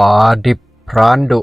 ป่าดิบพรานดุ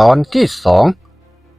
ตอนที่สอง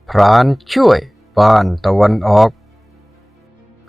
พรานช่วยบ้านตะวันออก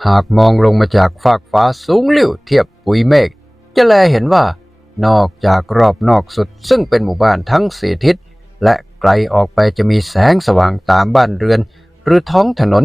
หากมองลงมาจากฟากฟ้าสูงลิ่วเทียบปุยเมฆจะแลเห็นว่านอกจากรอบนอกสุด ซึ่งเป็นหมู่บ้านทั้งสี่ทิศ และไกลออกไปจะมีแสงสว่างตามบ้านเรือน หรือท้องถนน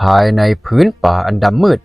ภายในพื้นป่าอันดำมืด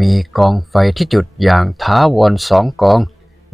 มีกองไฟที่จุดอย่างท้าวรสองกอง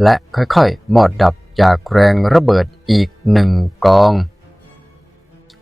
และค่อยๆ มอดดับ จากแรงระเบิดอีกหนึ่งกอง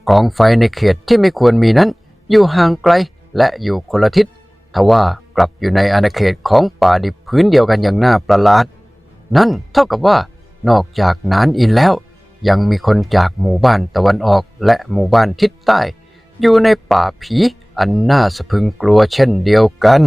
กองไฟในเขตที่ไม่ควรมีนั้น อยู่ห่างไกลและอยู่คนละทิศทว่ากลับอยู่ในอาณาเขตของป่าดิบพื้นเดียวกันอย่างน่าประหลาด นั่นเท่ากับว่านอกจากนานอินแล้ว ยังมีคนจากหมู่บ้านตะวันออกและหมู่บ้านทิศใต้ อยู่ในป่าผีอันน่าสะพึงกลัวเช่นเดียวกัน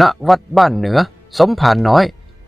ณ วัดบ้านเหนือ สมภารน้อย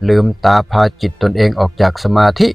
ลืมตาพาจิตตนเองออกจากสมาธิ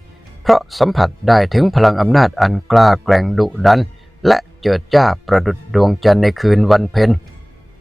เพราะสัมผัสได้ถึงพลังอำนาจอันกล้าแกร่งดุดัน และเจิดจ้าประดุดดวงจันทร์ในคืนวันเพ็ญ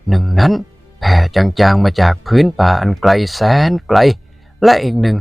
หนึ่งนั้นแผ่จางๆมาจากพื้นป่าอันไกลแสนไกล และอีกหนึ่ง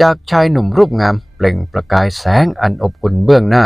จากชายหนุ่มรูปงามเปล่งประกายแสงอันอบอุ่นเบื้องหน้า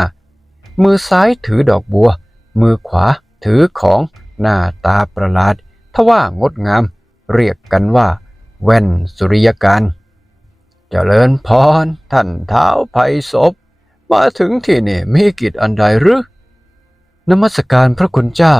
มือซ้ายถือดอกบัว มือขวาถือของหน้าตาประหลาดทว่างดงาม เรียกกันว่า แว่นสุริยการ จเจริญพรท่านเท้าไผ่ศพ มาถึงที่นี่มีกิจอันใดหรือนมัสการพระคุณเจ้า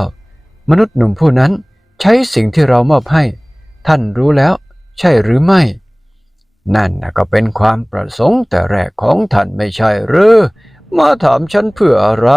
มนุษย์หนุ่มผู้นั้นใช้สิ่งที่เรามอบให้ ท่านรู้แล้ว ใช่หรือไม่ นั่นนะก็เป็นความประสงค์แต่แรกของท่านไม่ใช่หรือมาถามฉันเพื่ออะไร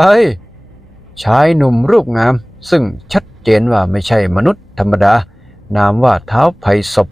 ชายหนุ่มรูปงาม ซึ่งชัดเจนว่าไม่ใช่มนุษย์ธรรมดา นามว่าเท้าไผ่ศพ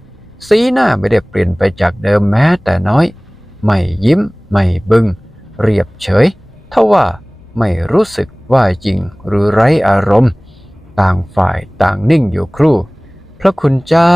สีหน้าไม่ได้เปลี่ยนไปจากเดิมแม้แต่น้อย ไม่ยิ้ม ไม่บึง้งเรียบเฉยทว่าไม่รู้สึกว่าจริงหรือไร้อารมณ์ ต่างฝ่ายต่างนิ่งอยู่ครู่ พระคุณเจ้า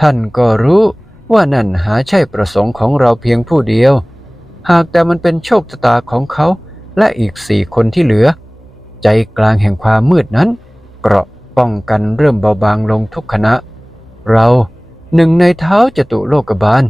ท่านก็รู้ว่านั่นหาใช่ประสงค์ของเราเพียงผู้เดียว หากแต่มันเป็นโชคชะตาของเขาและอีกสี่คนที่เหลือ ใจกลางแห่งความมืดนั้น เกราะป้องกันเริ่มเบาบางลงทุกขณะ เรา หนึ่งในเท้าจตุโลกบาล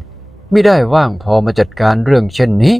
ไม่ได้ว่างพอมาจัดการเรื่องเช่นนี้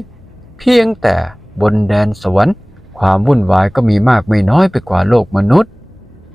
เพียงแต่บนแดนสวรรค์ ความวุ่นวายก็มีมากไม่น้อยไปกว่าโลกมนุษย์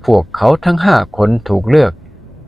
พวกเขาทั้งห้าคนถูกเลือก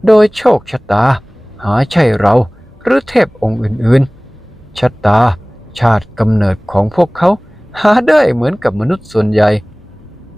โดยโชคชะตา หาใช่เราหรือเทพองค์อื่นๆชะตา ชาติกำเนิดของพวกเขาหาได้เหมือนกับมนุษย์ส่วนใหญ่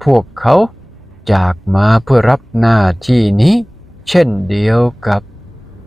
พวกเขาจากมาเพื่อรับหน้าที่นี้ เช่นเดียวกับ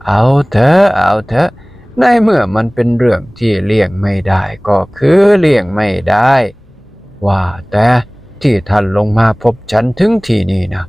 เอาเถอะเอาเถอะในเมื่อมันเป็นเรื่องที่เลี่ยงไม่ได้ก็คือเลี่ยงไม่ได้ ว่าแต่ที่ท่านลงมาพบฉันถึงที่นี่นะ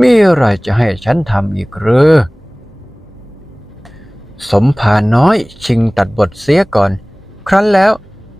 มีอะไรจะให้ฉันทำอีกหรือสมภาน้อยชิงตัดบทเสียก่อน ครั้นแล้ว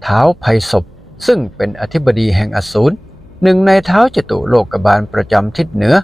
เท้าไพศพซึ่งเป็นอธิบดีแห่งอสูรหนึ่งในเท้าจตุโลกบาลประจำทิศเหนือ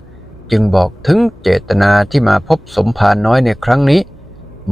จึงบอกถึงเจตนาที่มาพบสมภารน้อยในครั้งนี้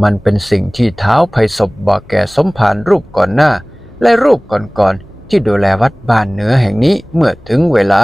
มันเป็นสิ่งที่เท้าไพศพบอกแก่สมภารรูปก่อนหน้า และรูปก่อนๆที่ดูแลวัดบ้านเหนือแห่งนี้เมื่อถึงเวลา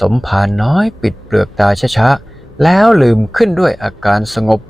สมภารน้อยปิดเปลือกตาช้าๆแล้วลืมขึ้นด้วยอาการสงบ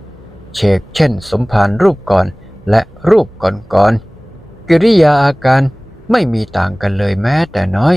เชกเช่น สมภารรูปก่อนและรูปก่อนๆกิริยาอาการไม่มีต่างกันเลยแม้แต่น้อย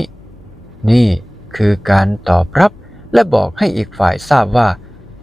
นี่คือการตอบรับ และบอกให้อีกฝ่ายทราบว่า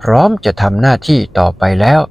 พร้อมจะทำหน้าที่ต่อไปแล้ว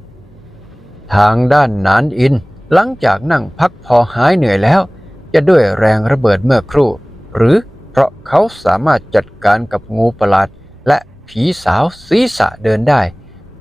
ทางด้านนานอิน หลังจากนั่งพักพอหายเหนื่อยแล้ว จะด้วยแรงระเบิดเมื่อครู่ หรือเพราะเขาสามารถจัดการกับงูประหลาด และผีสาวศีรษะเดินได้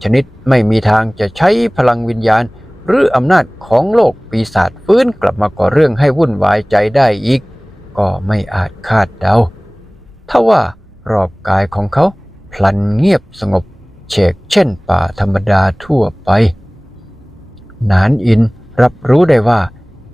ชนิดไม่มีทางจะใช้พลังวิญญาณ หรืออำนาจของโลกปีศาจฟื้นกลับมาก่อเรื่องให้วุ่นวายใจได้อีก ก็ไม่อาจคาดเดาถ้าว่า รอบกายของเขาพลันเงียบสงบเฉกเช่นป่าธรรมดาทั่วไป นานอินรับรู้ได้ว่า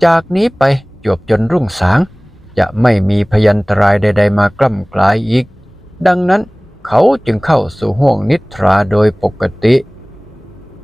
จากนี้ไปจบจนรุ่งสาง จะไม่มีพยันตรายใด ๆ มากล้ำกลายอีก ดังนั้นเขาจึงเข้าสู่ห่วงนิทราโดยปกติ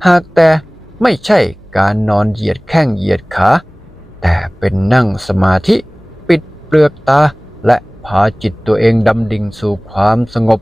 หากแต่ไม่ใช่การนอนเหยียดแข้งเหยียดขา แต่เป็นนั่งสมาธิ ปิดเปลือกตา พาจิตตัวเองดำดิ่งสู่ความสงบ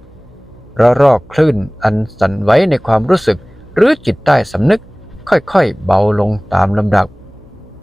ระรอกคลื่นอันสั่นไหวในความรู้สึกหรือจิตใต้สำนึกค่อยๆ เบาลงตามลำดับ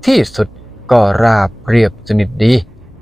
ที่สุดก็ราบเรียบสนิทดี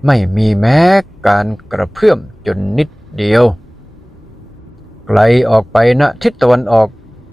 ไม่มีแม้การกระเพื่อมจนนิดเดียว ไกลออกไปณทิศตะวันออก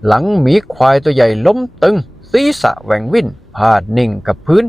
หลังหมีควายตัวใหญ่ล้มตึง ศีรษะแหว่งวิ่นพาดนิ่งกับพื้น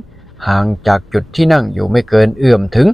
ห่างจากจุดที่นั่งอยู่ไม่เกินเอื้อมถึง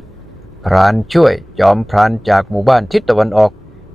พรานช่วยจอมพรานจากหมู่บ้านทิศตะวันออก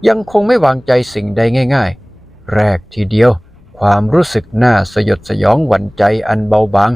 ยังคงไม่วางใจสิ่งใดง่าย ๆ แรกทีเดียว ความรู้สึกน่าสยดสยองหวั่นใจอันเบาบาง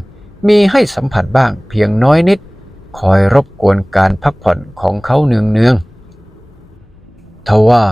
มีให้สัมผัสบ้างเพียงน้อยนิด คอยรบกวนการพักผ่อนของเขาเนืองๆทว่า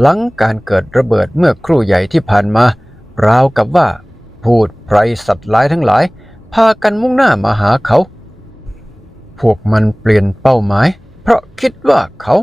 หลังการเกิดระเบิดเมื่อครู่ใหญ่ที่ผ่านมาราวกับว่า พูดไพรสัตว์ร้ายทั้งหลาย พากันมุ่งหน้ามาหาเขา พวกมันเปลี่ยนเป้าหมาย เพราะคิดว่าเขา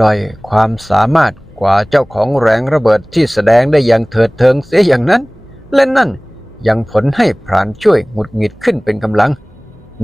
ด้อยความสามารถกว่าเจ้าของแรงระเบิดที่แสดงได้อย่างเถิดเทิงเสียอย่างนั้น และนั่นยังผลให้พรานช่วยหงุดหงิดขึ้นเป็นกำลัง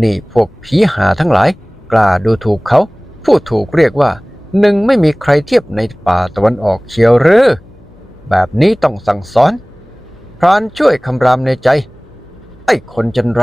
นี่พวกผีหาทั้งหลาย กล้าดูถูกเขาผู้ถูกเรียกว่าหนึ่งไม่มีใครเทียบในป่าตะวันออกเชียวหรือแบบนี้ต้องสั่งสอน พรานช่วยคำรามในใจ ไอ้คนจันไร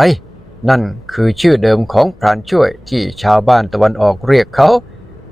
นั่นคือชื่อเดิมของพรานช่วยที่ชาวบ้านตะวันออกเรียกเขา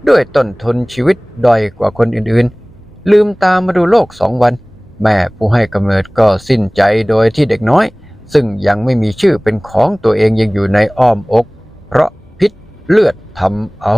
ด้วยต้นทุนชีวิตด้อยกว่าคนอื่นๆ ลืมตามาดูโลกสองวัน แม่ผู้ให้กำเนิดก็สิ้นใจโดยที่เด็กน้อย ซึ่งยังไม่มีชื่อเป็นของตัวเองยังอยู่ในอ้อมอก เพราะพิษเลือดทำเอา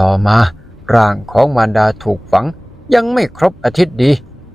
ต่อมาร่างของมารดาถูกฝัง ยังไม่ครบอาทิตย์ดี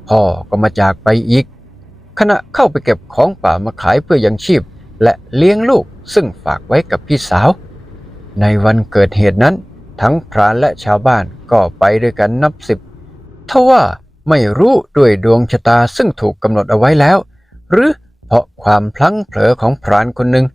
พ่อก็มาจากไปอีกขณะเข้าไปเก็บของป่ามาขายเพื่อยังชีพ และเลี้ยงลูกซึ่งฝากไว้กับพี่สาว ในวันเกิดเหตุนั้น ทั้งพรานและชาวบ้านก็ไปด้วยกันนับสิบทว่าไม่รู้ด้วยดวงชะตาซึ่งถูกกำหนดเอาไว้แล้ว หรือเพราะความพลั้งเผลอของพรานคนหนึ่ง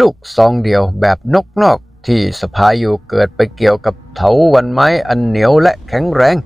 ลูกซองเดียวแบบนกนอกที่สะพายอยู่เกิดไปเกี่ยวกับเถาวันไม้อันเหนียวและแข็งแรง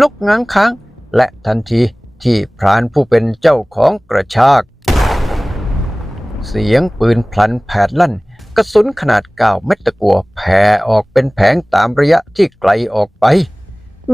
นกง้างค้างและทันทีที่พรานผู้เป็นเจ้าของกระชาก เสียงปืนพลันแผดลั่น กระสุนขนาดเก้าเม็ดตะกัวแผ่ออกเป็นแผงตามระยะที่ไกลออกไป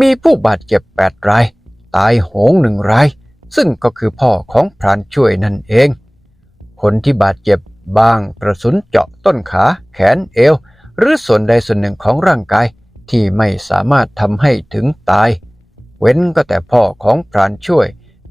มีผู้บาดเจ็บแปดราย ตายโหงหนึ่งราย ซึ่งก็คือพ่อของพรานช่วยนั่นเอง คนที่บาดเจ็บบางกระสุนเจาะต้นขา แขนเอว หรือส่วนใดส่วนหนึ่งของร่างกายที่ไม่สามารถทำให้ถึงตาย เว้นก็แต่พ่อของพรานช่วย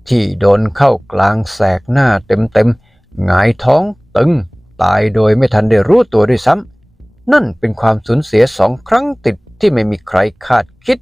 ที่โดนเข้ากลางแสกหน้าเต็มๆ หงายท้องตึง ตายโดยไม่ทันได้รู้ตัวด้วยซ้ำนั่นเป็นความสูญเสียสองครั้งติดที่ไม่มีใครคาดคิด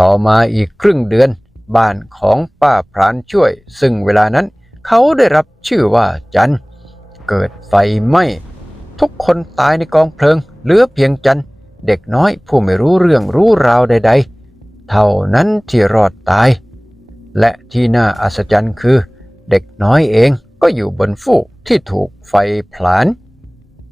ต่อมาอีกครึ่งเดือน บ้านของป้าพรานช่วย ซึ่งเวลานั้นเขาได้รับชื่อว่าจันเกิดไฟไหม้ทุกคนตายในกองเพลิง เหลือเพียงจันเด็กน้อยผู้ไม่รู้เรื่องรู้ราวใด ๆ เท่านั้นที่รอดตาย และที่น่าอัศจรรย์คือ เด็กน้อยเอง ก็อยู่บนฟูกที่ถูกไฟผลาญ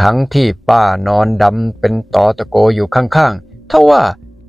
ทั้งที่ป้านอนดำเป็นตอตะโกอยู่ข้างๆทว่า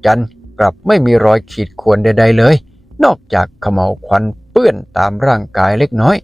จันกลับไม่มีรอยขีดข่วนใดๆเลย นอกจากเขม่าควันเปื้อนตามร่างกายเล็กน้อย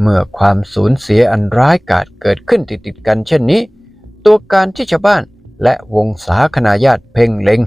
เมื่อความสูญเสียอันร้ายกาจเกิดขึ้นติดๆกันเช่นนี้ ตัวการที่ชาวบ้านและวงศาคณาญาติเพ่งเล็ง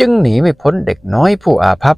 จึงหนีไม่พ้นเด็กน้อยผู้อาภัพ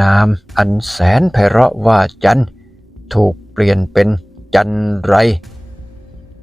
นามอันแสนไพเราะว่าจัน ถูกเปลี่ยนเป็นจันไร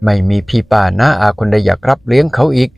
ไม่มีพี่ป้าน้าอาคนใดอยากรับเลี้ยงเขาอีก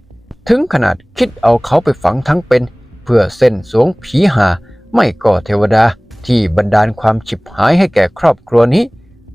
ถึงขนาดคิดเอาเขาไปฝังทั้งเป็น เพื่อเส้นสวงผีหา ไม่ก็เทวดาที่บันดาลความฉิบหายให้แก่ครอบครัวนี้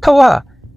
ทว่า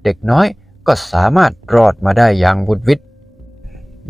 เด็กน้อยก็สามารถรอดมาได้อย่างบุดวิด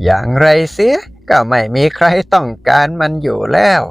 อย่างไรเสียก็ไม่มีใครต้องการมันอยู่แล้ว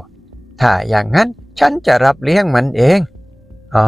ถ้าอย่างนั้นฉันจะรับเลี้ยงมันเองอ๋อ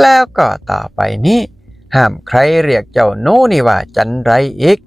แล้วก็ต่อไปนี้ ห้ามใครเรียกเจ้าหนูนี่ว่าจันไรอีก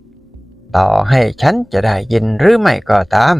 ต่อให้ฉันจะได้ยินหรือไม่ก็ตาม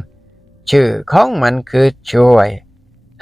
ชื่อของมันคือช่วย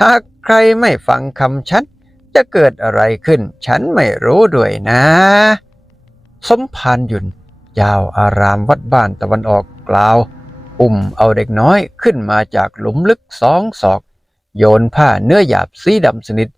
หากใครไม่ฟังคำฉัน จะเกิดอะไรขึ้น ฉันไม่รู้ด้วยนะ สมภารหยุนยาวอารามวัดบ้านตะวันออกกล่าว อุ้มเอาเด็กน้อยขึ้นมาจากหลุมลึกสองศอก โยนผ้าเนื้อหยาบสีดำสนิท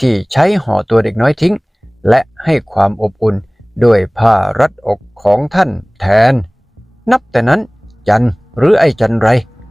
ที่ใช้ห่อตัวเด็กน้อยทิ้ง และให้ความอบอุ่นด้วยผ้ารัดอกของท่านแทน นับแต่นั้นจันหรือไอ้จันไร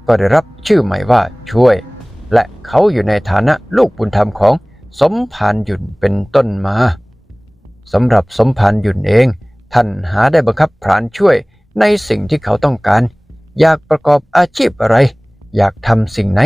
ก็ได้รับชื่อใหม่ว่าช่วย และเขาอยู่ในฐานะลูกบุญธรรมของสมภารหยุ่นเป็นต้นมาสำหรับสมภารหยุ่นเอง ท่านหาได้บังคับพรานช่วยในสิ่งที่เขาต้องการ อยากประกอบอาชีพอะไร อยากทำสิ่งไหน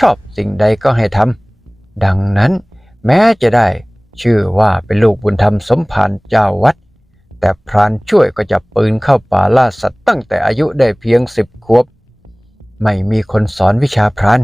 ชอบสิ่งใดก็ให้ทำดังนั้น แม้จะได้ชื่อว่าเป็นลูกบุญธรรมสมภารเจ้าวัด แต่พรานช่วยก็จะปืนเข้าป่าล่าสัตว์ตั้งแต่อายุได้เพียงสิบขวบ ไม่มีคนสอนวิชาพราน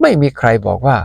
ไม่มีใครบอกว่า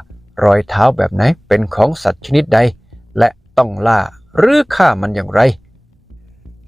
รอยเท้าแบบไหนเป็นของสัตว์ชนิดใด และต้องล่าหรือฆ่ามันอย่างไร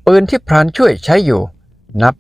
ปืนที่พรานช่วยใช้อยู่ นับ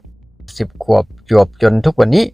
สิบขวบจวบจนทุกวันนี้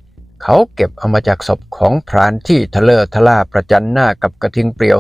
เขาเก็บเอามาจากศพของพรานที่ทะเลอทะล่าประจันหน้ากับกระทิงเปลี่ยว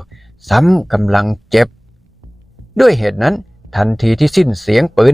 ซ้ำกำลังเจ็บ ด้วยเหตุนั้นทันทีที่สิ้นเสียงปืน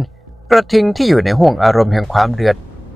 กระทิงที่อยู่ในห่วงอารมณ์แห่งความเดือด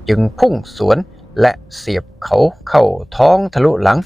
จึงพุ่งสวนและเสียบเขาเข้าท้องทะลุหลัง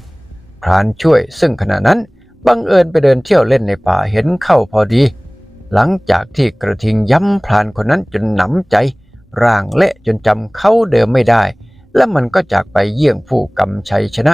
พรานช่วยซึ่งขณะนั้นบังเอิญไปเดินเที่ยวเล่นในป่าเห็นเข้าพอดี หลังจากที่กระทิงย้ำพรานคนนั้นจนหนำใจ ร่างเละจนจำเขาเดิมไม่ได้ และมันก็จากไปเยี่ยงผู้กำชัยชนะ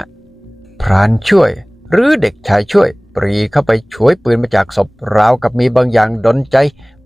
พรานช่วย หรือเด็กชายช่วย ปรีเข้าไปฉวยปืนมาจากศพราวกับมีบางอย่างดนใจ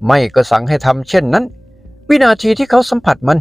ไม่ก็สั่งให้ทำเช่นนั้น วินาทีที่เขาสัมผัสมัน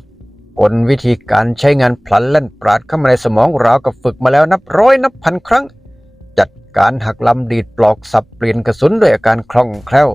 กลวิธีการใช้งานพลันแล่นปราดเข้ามาในสมองราวกับฝึกมาแล้วนับร้อยนับพันครั้ง จัดการหักลำดีดปลอกสับเปลี่ยนกระสุนด้วยอาการคล่องแคล่ว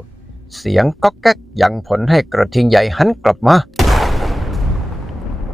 เสียงก๊อกแก๊กยังผลให้กระทิงใหญ่หันกลับมา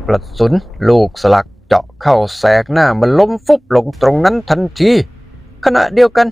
กระสุนลูกสลักเจาะเข้าแสกหน้ามันล้มฟุบลงตรงนั้นทันทีขณะเดียวกัน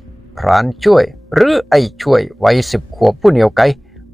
รานช่วย หรือไอ้ช่วยวัยสิบขวบผู้เหนียวไก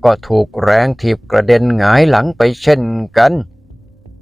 ก็ถูกแรงถีบกระเด็นหงายหลังไปเช่นกัน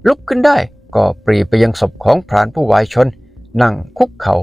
ลุกขึ้นได้ก็ปรีไปยังศพของพรานผู้วายชน นั่งคุกเขา่า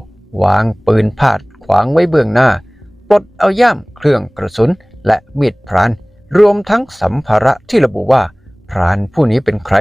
วางปืนพาดขวางไว้เบื้องหน้า ปลดเอาย่ามเครื่องกระสุนและมีดพราน รวมทั้งสัมภาระที่ระบุว่า พรานผู้นี้เป็นใคร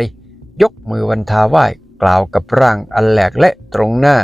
ยกมือวันทาไหว้กล่าวกับร่างอันแหลกและตรงหน้า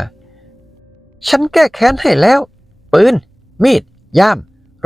ฉันแก้แค้นให้แล้ว ปืน มีด ย่าม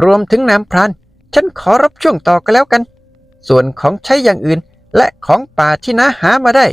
รวมถึงน้ำพราน ฉันขอรับช่วงต่อก็แล้วกัน ส่วนของใช้อย่างอื่น และของป่าที่น้าหามาได้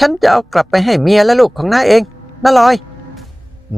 ฉันจะเอากลับไปให้เมียและลูกของน้าเองน้าลอย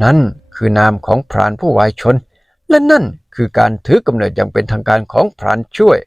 นั่นคือนามของพรานผู้วายชน และนั่นคือการถือกำเนิดอย่างเป็นทางการของพรานช่วย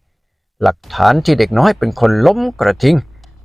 หลักฐานที่เด็กน้อยเป็นคนล้มกระทิง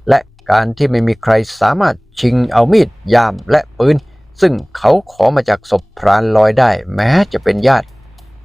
และการที่ไม่มีใครสามารถชิงเอามีดยามและปืนซึ่งเขาขอมาจากศพพรานลอยได้แม้จะเป็นญาติ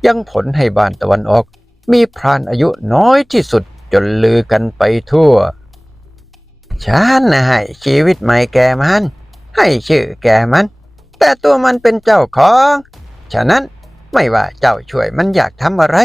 ยังผลให้บ้านตะวันออก มีพรานอายุน้อยที่สุดจนลือกันไปทั่วฉันนะให้ชีวิตใหม่แกมัน ให้ชื่อแกมัน แต่ตัวมันเป็นเจ้าของ ฉะนั้นไม่ว่าเจ้าช่วยมันอยากทำอะไร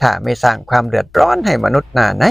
ถ้าไม่สร้างความเดือดร้อนให้มนุษย์หน้าไหน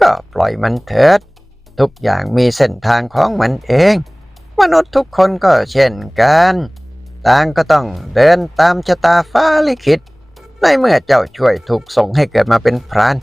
ก็ปล่อยมันเถิด ทุกอย่างมีเส้นทางของมันเอง มนุษย์ทุกคนก็เช่นกัน ต่างก็ต้องเดินตามชะตาฟ้าลิขิต ในเมื่อเจ้าช่วยถูกส่งให้เกิดมาเป็นพราน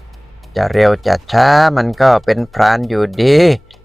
จะเร็วจะช้ามันก็เป็นพรานอยู่ดี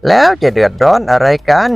แล้วจะเดือดร้อนอะไรกัน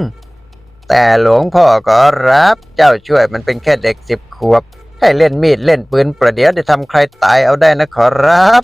แต่หลวงพ่อก็รับเจ้าช่วยมันเป็นแค่เด็กสิบขวบ ให้เล่นมีดเล่นปืนประเดี๋ยวจะทำใครตายเอาได้นะขอรับ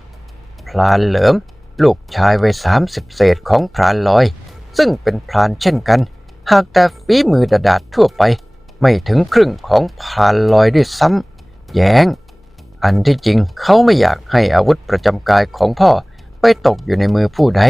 พลานเหลิม ลูกชายวัยสามสิบเศษของพรานลอย ซึ่งเป็นพรานเช่นกัน หากแต่ฝีมือดาดาดทั่วไป ไม่ถึงครึ่งของพรานลอยด้วยซ้ำแย้ง อันที่จริงเขาไม่อยากให้อาวุธประจำกายของพ่อไปตกอยู่ในมือผู้ใด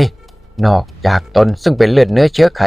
นอกจากตนซึ่งเป็นเลือดเนื้อเชื้อไข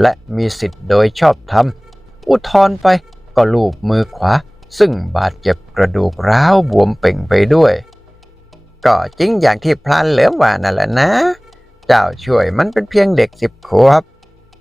และมีสิทธิ์โดยชอบธรรม อุทธรไปก็ลูบมือขวา ซึ่งบาดเจ็บกระดูกร้าวบวมเป่งไปด้วย ก็จริงอย่างที่พลานเหลือมว่านั่นแหละนะ เจ้าช่วยมันเป็นเพียงเด็กสิบขวบ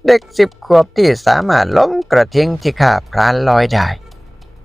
เด็กสิบขวบที่สามารถล้มกระทิงที่ฆ่าพรานลอยได้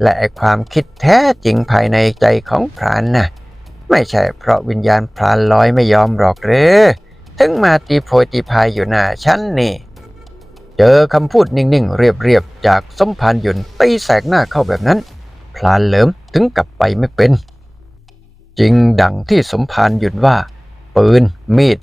และไอความคิดแท้จริงภายในใจของพรานนะไม่ใช่เพราะวิญญาณพรานลอยไม่ยอมหรอกหรือถึงมาตีโพยตีพายอยู่หน้าฉันนี่ เจอคำพูดนิ่งๆ เรียบๆ จากสมพานหยุนตีแสกหน้าเข้าแบบนั้น พลานเหลิมถึงกลับไปไม่เป็น จริงดังที่สมพานหยุนว่า ปืน มีด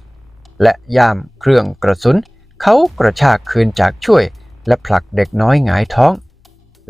และย่ามเครื่องกระสุน เขากระชากคืนจากช่วย และผลักเด็กน้อยหงายท้อง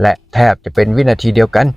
และแทบจะเป็นวินาทีเดียวกัน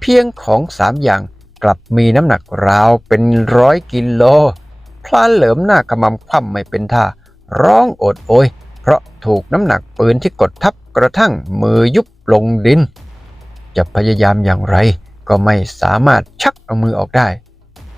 เพียงของสามอย่างกลับมีน้ำหนักราวเป็นร้อยกิโล พลานเหลิมหน้ากระมำคว่ำไม่เป็นท่า ร้องโอดโอย เพราะถูกน้ำหนักปืนที่กดทับกระทั่งมือยุบลงดิน จะพยายามอย่างไรก็ไม่สามารถชักเอามือออกได้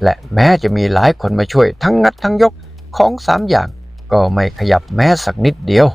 และแม้จะมีหลายคนมาช่วยทั้งงัดทั้งยกของสามอย่างก็ไม่ขยับแม้สักนิดเดียว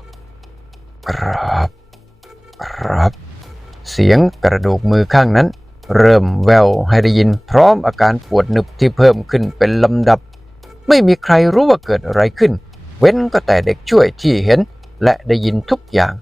ครับ ครับ เสียงกระดูกมือข้างนั้น เริ่มแววให้ได้ยินพร้อมอาการปวดหนึบที่เพิ่มขึ้นเป็นลำดับ ไม่มีใครรู้ว่าเกิดอะไรขึ้น เว้นก็แต่เด็กช่วยที่เห็นและได้ยินทุกอย่าง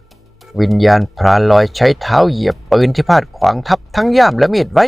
วิญญาณพรานลอยใช้เท้าเหยียบปืนที่พาดขวางทับทั้งย่ามและมีดไว้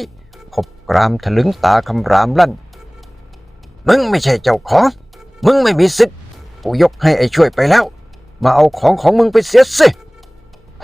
ขบกรามทะลึงตาคำรามลั่น มึงไม่ใช่เจ้าของ มึงไม่มีสิทธิ์กูยกให้ไอ้ช่วยไปแล้ว มาเอาของของมึงไปเสียสิ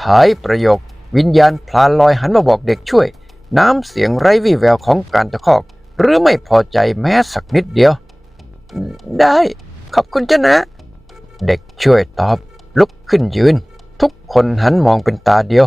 ท้ายประโยค วิญญาณพลานลอยหันมาบอกเด็กช่วย น้ำเสียงไร้วี่แววของการตะคอก หรือไม่พอใจแม้สักนิดเดียว ได้ขอบคุณเจ้านะ เด็กช่วยตอบ ลุกขึ้นยืน ทุกคนหันมองเป็นตาเดียว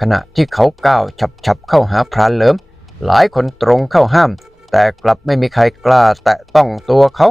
ขณะที่เขาก้าวฉับๆเข้าหาพรานเหลิม หลายคนตรงเข้าห้าม แต่กลับไม่มีใครกล้าแตะต้องตัวเขา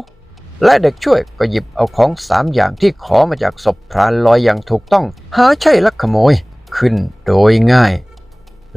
และเด็กช่วยก็หยิบเอาของสามอย่างที่ขอมาจากศพพรานลอยอย่างถูกต้อง หาใช่ลักขโมย ขึ้นโดยง่าย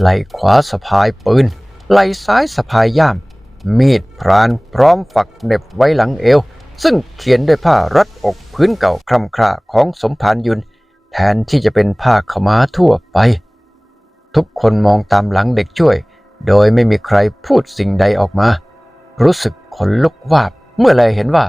ไหลขวาสะพายปืน ไหลซ้ายสะพายย่าม มีดพรานพร้อมฝักเน็บไว้หลังเอว ซึ่งเขียนด้วยผ้ารัดอกพื้นเก่าคร่ำคร่าของสมภารยุน แทนที่จะเป็นผ้าขม้าทั่วไป ทุกคนมองตามหลังเด็กช่วย โดยไม่มีใครพูดสิ่งใดออกมา รู้สึกขนลุกวาบเมื่อไรเห็นว่า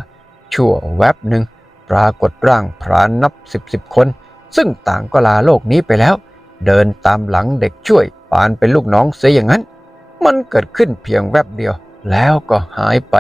ชั่วแวบหนึ่งปรากฏร่างพรานนับสิบสิบคน ซึ่งต่างก็ลาโลกนี้ไปแล้ว เดินตามหลังเด็กช่วยปานเป็นลูกน้องเสียอย่างนั้น มันเกิดขึ้นเพียงแวบเดียว แล้วก็หายไป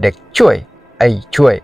เด็กช่วย ไอ้ช่วย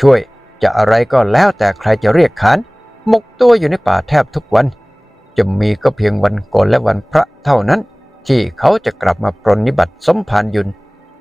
ช่วย จะอะไรก็แล้วแต่ใครจะเรียกขานหมกตัวอยู่ในป่าแทบทุกวัน จะมีก็เพียงวันโกนและวันพระเท่านั้น ที่เขาจะกลับมาปรนนิบัติสมภารยุน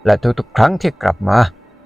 และทุกๆ ครั้งที่กลับมา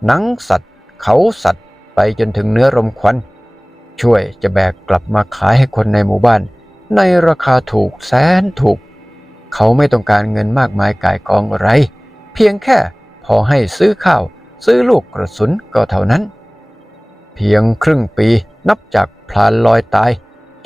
หนังสัตว์ เขาสัตว์ ไปจนถึงเนื้อรมควัน ช่วยจะแบกกลับมาขายให้คนในหมู่บ้าน ในราคาถูกแสนถูก เขาไม่ต้องการเงินมากมายกายกองอะไร เพียงแค่พอให้ซื้อข้าว ซื้อลูกกระสุนก็เท่านั้น เพียงครึ่งปีนับจากพลานลอยตาย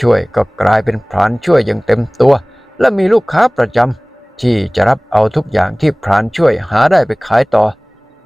ช่วยก็กลายเป็นพรานช่วยอย่างเต็มตัว และมีลูกค้าประจำที่จะรับเอาทุกอย่างที่พรานช่วยหาได้ไปขายต่อ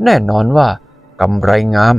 แน่นอนว่ากำไรงาม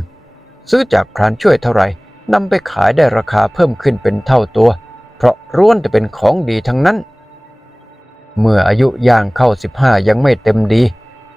ซื้อจากพรานช่วยเท่าไหร่นำไปขายได้ราคาเพิ่มขึ้นเป็นเท่าตัว เพราะร้วนแต่เป็นของดีทั้งนั้น เมื่ออายุย่างเข้า 15 ยังไม่เต็มดี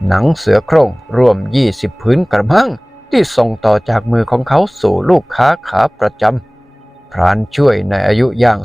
หนังเสือโคร่งรวม 20 พื้นกระมังที่ส่งต่อจากมือของเขาสู่ลูกค้าขาประจำพรานช่วยในอายุย่าง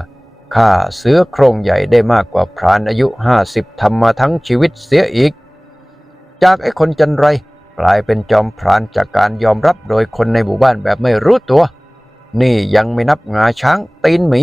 15ฆ่าเสือโคร่งใหญ่ได้มากกว่าพรานอายุ 50ทำมาทั้งชีวิตเสียอีก จากไอ้คนจันไรกลายเป็นจอมพรานจากการยอมรับโดยคนในหมู่บ้านแบบไม่รู้ตัว นี่ยังไม่นับงาช้างตีนหมี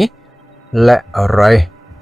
และอะไร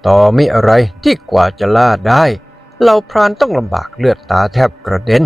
ต่อมีอะไรที่กว่าจะล่าได้ เราพรานต้องลำบากเลือดตาแทบกระเด็น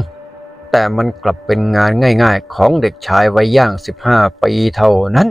แต่มันกลับเป็นงานง่ายๆ ของเด็กชายวัยย่าง 15 ปีเท่านั้น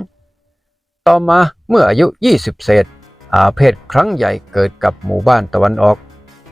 ต่อมาเมื่ออายุ 20 เศษ อาเพศครั้งใหญ่เกิดกับหมู่บ้านตะวันออก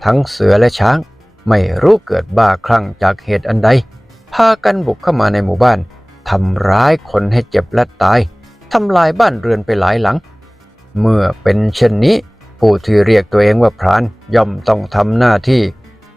ทั้งเสือและช้าง ไม่รู้เกิดบ้าคลั่งจากเหตุอันใดพากันบุกเข้ามาในหมู่บ้านทำร้ายคนให้เจ็บและตาย ทำลายบ้านเรือนไปหลายหลัง เมื่อเป็นเช่นนี้ ผู้ที่เรียกตัวเองว่าพรานย่อมต้องทำหน้าที่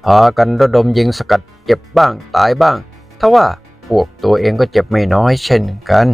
พากันระดมยิงสกัดเจ็บบ้างตายบ้างทว่าพวกตัวเองก็เจ็บไม่น้อยเช่นกัน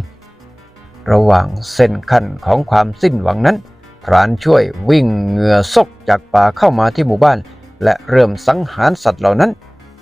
ระหว่างเส้นขั้นของความสิ้นหวังนั้นพรานช่วยวิ่งเหงื่อซกจากป่าเข้ามาที่หมู่บ้าน และเริ่มสังหารสัตว์เหล่านั้น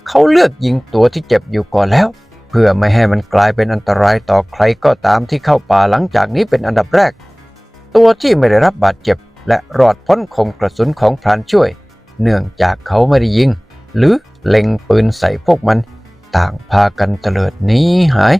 เขาเลือกยิงตัวที่เจ็บอยู่ก่อนแล้ว พื่อไม่ให้มันกลายเป็นอันตรายต่อใครก็ตามที่เข้าป่าหลังจากนี้เป็นอันดับแรก ตัวที่ไม่ได้รับบาดเจ็บ และรอดพ้นคมกระสุนของพรานช่วย เนื่องจากเขาไม่ได้ยิง หรือเล็งปืนใส่พวกมัน ต่างพากันเตลิดหนีหาย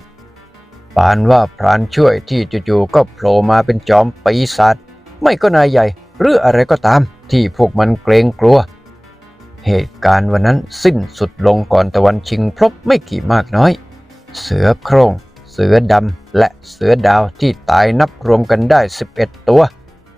ปานว่าพรานช่วยที่จู่ๆก็โผล่มาเป็นจอมปีศาจไม่ก็นายใหญ่ หรืออะไรก็ตามที่พวกมันเกรงกลัว เหตุการณ์วันนั้นสิ้นสุดลงก่อนตะวันชิงพรบไม่กี่มากน้อย เสือโคร่ง เสือดำ และเสือดาวที่ตายนับรวมกันได้ 11 ตัว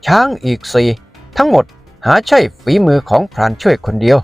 ช้างอีกสี่ทั้งหมดหาใช่ฝีมือของพรานช่วยคนเดียว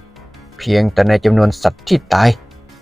เพียงแต่ในจำนวนสัตว์ที่ตาย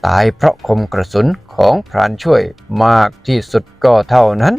ตายเพราะคมกระสุนของพรานช่วยมากที่สุดก็เท่านั้น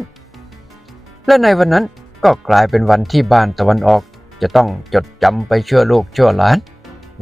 และในวันนั้นก็กลายเป็นวันที่บ้านตะวันออกจะต้องจดจำไปเชื่อลูกเชื่อหลาน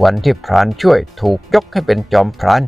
วันที่พรานช่วยถูกยกให้เป็นจอมพราน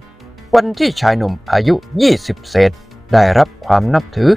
วันที่ชายหนุ่มอายุ 20 เศษ ได้รับความนับถือ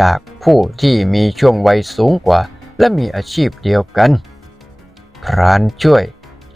จากผู้ที่มีช่วงวัยสูงกว่า และมีอาชีพเดียวกัน พรานช่วย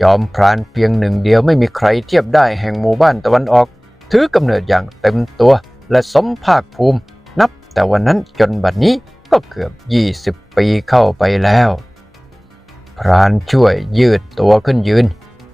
จอมพรานเพียงหนึ่งเดียวไม่มีใครเทียบได้แห่งหมู่บ้านตะวันออก ถือกำเนิดอย่างเต็มตัวและสมภาคภูมิ นับแต่วันนั้นจนบัดนี้ก็เกือบ 20 ปีเข้าไปแล้ว พรานช่วยยืดตัวขึ้นยืน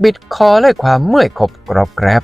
บิดคอไล่ความเมื่อยขบกรอบแกรบ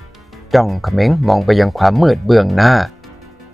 จ้องเขม็งมองไปยังความมืดเบื้องหน้า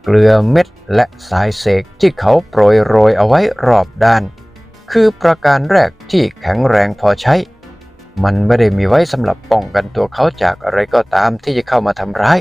เกลือเม็ดและสายเสกที่เขาโปรยโรยเอาไว้รอบด้าน คือประการแรกที่แข็งแรงพอใช้ มันไม่ได้มีไว้สำหรับป้องกันตัวเขาจากอะไรก็ตามที่จะเข้ามาทำร้าย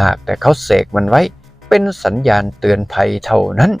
หากแต่เขาเสกมันไว้เป็นสัญญาณเตือนภัยเท่านั้น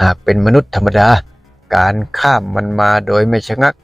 หากเป็นมนุษย์ธรรมดา การข้ามมันมาโดยไม่ชะงัก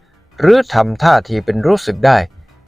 หรือทำท่าทีเป็นรู้สึกได้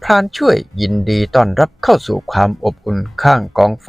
พรานช่วยยินดีต้อนรับเข้าสู่ความอบอุ่นข้างกองไฟ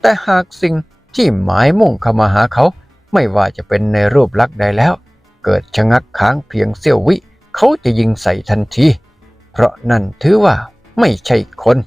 แต่หากสิ่งที่หมายมุ่งเข้ามาหาเขา ไม่ว่าจะเป็นในรูปลักษณ์ใดแล้ว เกิดชะงักค้างเพียงเสี้ยววิ เขาจะยิงใส่ทันที เพราะนั่นถือว่าไม่ใช่คน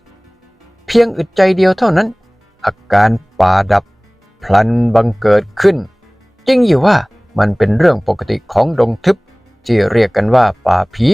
เพียงอึดใจเดียวเท่านั้น อาการป่าดับ พลันบังเกิดขึ้นจริงอยู่ว่ามันเป็นเรื่องปกติของดงทึบที่เรียกกันว่าป่าผี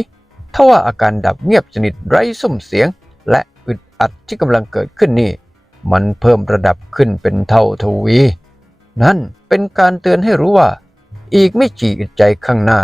ทว่าอาการดับเงียบสนิทไร้สุ่มเสียง และอึดอัดที่กำลังเกิดขึ้นนี่ มันเพิ่มระดับขึ้นเป็นเท่าทวี นั่นเป็นการเตือนให้รู้ว่า อีกไม่กี่อึดใจข้างหน้า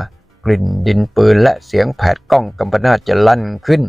กลิ่นดินปืนและเสียงแผดกล้องกำปนาจะลั่นขึ้น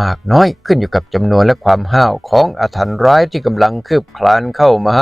มากน้อยขึ้นอยู่กับจำนวนและความห้าวของอาถรรพ์ร้ายที่กำลังคืบคลานเข้ามา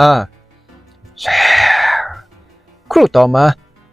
แช่ครู่ต่อมา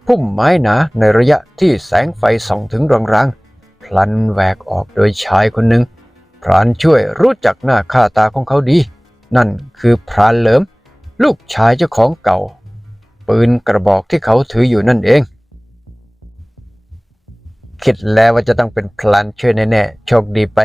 พุ่มไม้หนาในระยะที่แสงไฟส่องถึงรางๆ ลันแหวกออกโดยชายคนหนึ่งพรานช่วยรู้จักหน้าค่าตาของเขาดี นั่นคือพรานเหลิม ลูกชายเจ้าของเก่า ปืนกระบอกที่เขาถืออยู่นั่นเอง คิดแล้วว่าจะต้องเป็นพลานช่วยแน่ๆโชคดีไป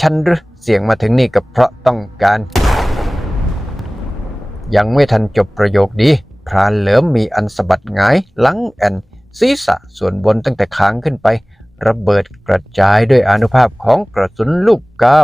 ฉันหรือเสียงมาถึงนี่ก็เพราะต้องการ ยังไม่ทันจบประโยคดีพรานเหลิมมีอันสะบัดงายหลังแอนศีรษะส่วนบนตั้งแต่ค้างขึ้นไป ระเบิดกระจายด้วยอนุภาพของกระสุนลูกเก้า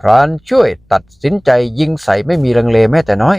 พรานช่วยตัดสินใจยิงใส่ไม่มีลังเลแม้แต่น้อย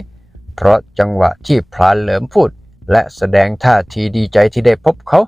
เพราะจังหวะที่พรานเหลิมพูด และแสดงท่าทีดีใจที่ได้พบเขา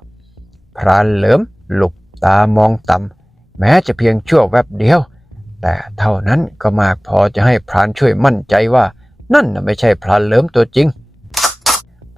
พรานเหลิมหลบตามองต่ำแม้จะเพียงชั่วแวบเดียว แต่เท่านั้นก็มากพอจะให้พรานช่วยมั่นใจว่า นั่นไม่ใช่พรานเหลิมตัวจริง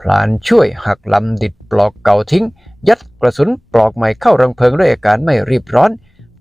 พรานช่วยหักลำดิดปลอกเก่าทิ้ง ยัดกระสุนปลอกใหม่เข้ารังเพลิงด้วยอาการไม่รีบร้อน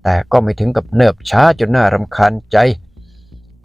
แต่ก็ไม่ถึงกับเนิบช้าจนน่ารำคาญใจ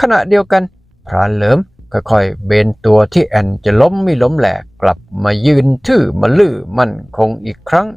ขณะเดียวกัน พรานเหลิมค่อยๆเบนตัวที่แอนจะล้มไม่ล้มแหลกกลับมายืนทื่อมาลื่อมั่นคงอีกครั้ง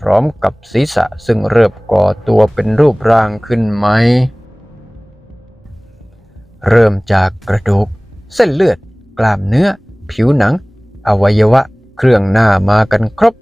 พร้อมกับศีรษะซึ่งเริ่มก่อตัวเป็นรูปร่างขึ้นไหม เริ่มจากกระดูก เส้นเลือด กล้ามเนื้อ ผิวหนัง อวัยวะ เครื่องหน้ามากันครบ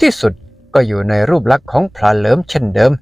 ที่สุดก็อยู่ในรูปลักษณ์ของพลานเหลิมเช่นเดิม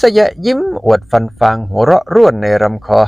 สยะยิ้มอวดฟันฟางหัวเราะร่วนในลำคอ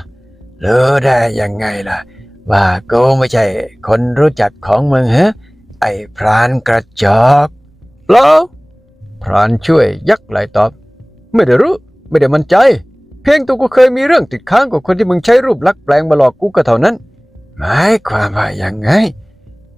รู้ได้ยังไงล่ะ ว่ากูไม่ใช่คนรู้จักของมึงฮะไอ้พรานกระจอกเปล่าพรานช่วยยักไหลตอบ ไม่ได้รู้ ไม่ได้มั่นใจ เพียงตัวกูเคยมีเรื่องติดค้างกับคนที่มึงใช้รูปลักษณ์แปลงมาหลอกกูก็เท่านั้น หมายความว่าอย่างไง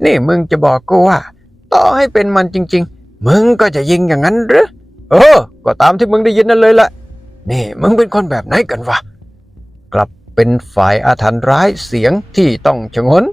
นี่มึงจะบอกกูว่า ต่อให้เป็นมันจริง ๆ มึงก็จะยิงอย่างนั้นหรือเออ ก็ตามที่มึงได้ยินนั่นเลยละนี่ มึงเป็นคนแบบไหนกันวะกลับเป็นฝ่ายอาถรรพ์ร้ายเสียงที่ต้องชงน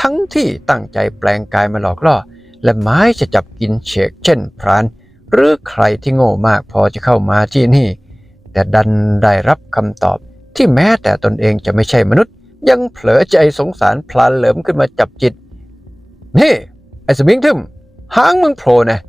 ทั้งที่ตั้งใจแปลงกายมาหลอกล่อ และไม้จะจับกินเชกเช่นพราน หรือใครที่โง่มากพอจะเข้ามาที่นี่ แต่ดันได้รับคำตอบที่แม้แต่ตนเองจะไม่ใช่มนุษย์ ยังเผลอใจสงสารพลานเหลิมขึ้นมาจับจิต นี่ ไอ้สมิงทึมหางมึงโผล่นะ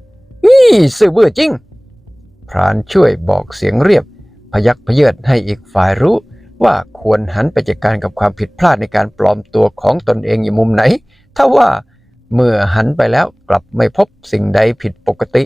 นี่สื่อเบื่อจริง พรานช่วยบอกเสียงเรียบ พยักพเยิดให้อีกฝ่ายรู้ว่าควรหันไปจัดการกับความผิดพลาดในการปลอมตัวของตนเองอยู่มุมไหน ถ้าว่าเมื่อหันไปแล้วกลับไม่พบสิ่งใดผิดปกติ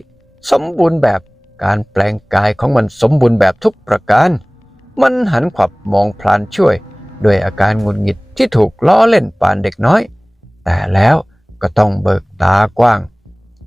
สมบูรณ์แบบการแปลงกายของมันสมบูรณ์แบบทุกประการ มันหันขวับมองพลานช่วยด้วยอาการหงุดหงิดที่ถูกล้อเล่นปานเด็กน้อย แต่แล้วก็ต้องเบิกตากว้าง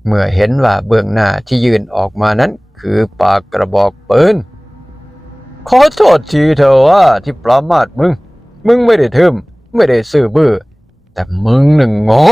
เมื่อเห็นว่าเบื้องหน้าที่ยืนออกมานั้น คือปากกระบอกปืนขอโทษทีเถอะว่าที่ปรามาดมึง มึงไม่ได้ทึมไม่ได้ซื่อบื้อ แต่มึงหนึ่งโง่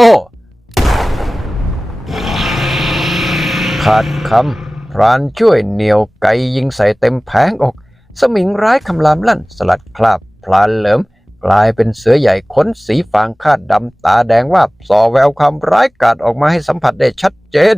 ขาดคำพรานช่วยเหนียวไกยิงใส่เต็มแผงอก สมิงร้ายคำรามลั่นสลัดคราบพลานเหลิม กลายเป็นเสือใหญ่ขนสีฟางคาดดำตาแดงว่าบส่อแววความร้ายกาจออกมาให้สัมผัสได้ชัดเจน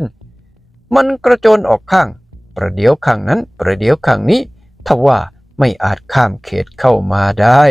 มันกระโจนออกข้าง ประเดี๋ยวข้างนั้น ประเดี๋ยวข้างนี้ทว่าไม่อาจข้ามเขตเข้ามาได้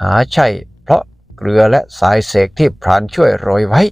หาใช่เพราะเกลือและสายเสกที่พรานช่วยโรยไว้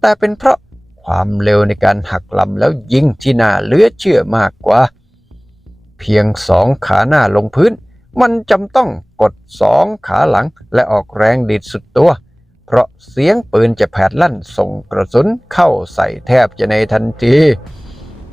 แต่เป็นเพราะความเร็วในการหักลำแล้วยิงที่น่าเหลือเชื่อมากกว่า เพียงสองขาหน้าลงพื้น มันจำต้องกดสองขาหลังและออกแรงดีดสุดตัว เพราะเสียงปืนจะแผดลั่นส่งกระสุนเข้าใส่แทบจะในทันที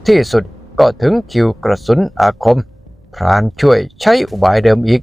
ที่สุดก็ถึงคิวกระสุนอาคม พรานช่วยใช้อุบายเดิมอีก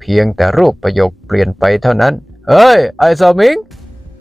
เพียงแต่รูปประโยคเปลี่ยนไปเท่านั้น เฮ้ย ไอ้สมิง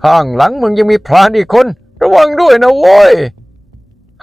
ข้างหลังมึงยังมีพรานอีกคน ระวังด้วยนะโว้ย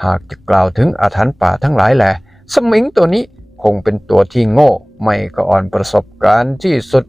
หากจะกล่าวถึงอาถรรพ์ป่าทั้งหลายแหละ สมิงตัวนี้คงเป็นตัวที่โง่ ไม่ก็อ่อนประสบการณ์ที่สุด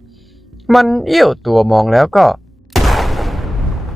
มันเอี้ยวตัวมองแล้วก็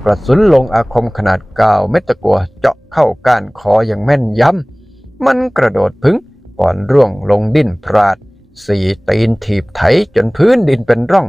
กระสุนลงอาคมขนาดเก้าเม็ดตะกัวเจาะเข้าก้านคออย่างแม่นยำมันกระโดดพึ่งก่อนร่วงลงดิ้นพราด สี่ตีนถีบไถจนพื้นดินเป็นร่อง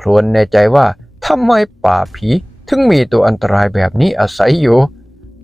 ครวญในใจว่าทำไมป่าผีถึงมีตัวอันตรายแบบนี้อาศัยอยู่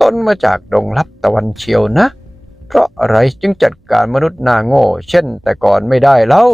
ต้นมาจากดงลับตะวันเชียวนะ เพราะอะไรจึงจัดการมนุษย์นาโง่ เช่นแต่ก่อนไม่ได้เล่า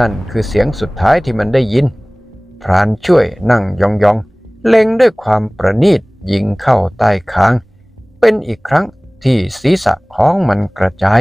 นั่นคือเสียงสุดท้ายที่มันได้ยิน พรานช่วยนั่งยองๆ เล็งด้วยความประณีตยิงเข้าใต้คาง เป็นอีกครั้งที่ศีรษะของมันกระจาย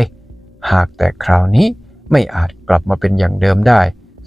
หากแต่คราวนี้ไม่อาจกลับมาเป็นอย่างเดิมได้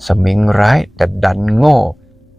สมิงร้ายแต่ดันโง่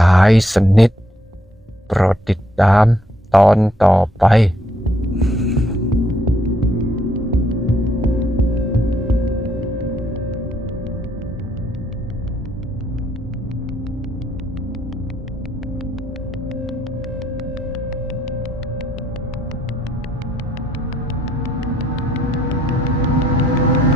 ตายสนิท โปรดติดตามตอนต่อไป